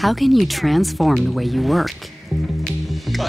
How can you transform the way you work?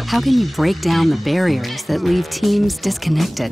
How can you break down the barriers that leave teams disconnected?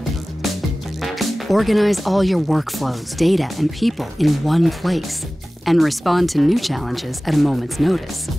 Organize all your workflows, data, and people in one place and respond to new challenges at a moment's notice.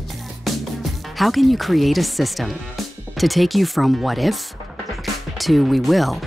How can you create a system to take you from what if to we will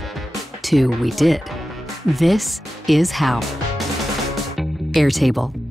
to we did? This is how. Airtable.